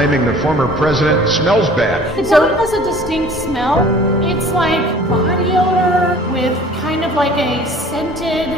claiming the former president smells bad. The it has a distinct smell. It's like body odor with kind of like a scented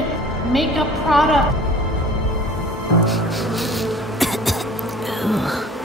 makeup product.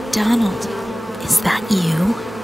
Donald, is that you?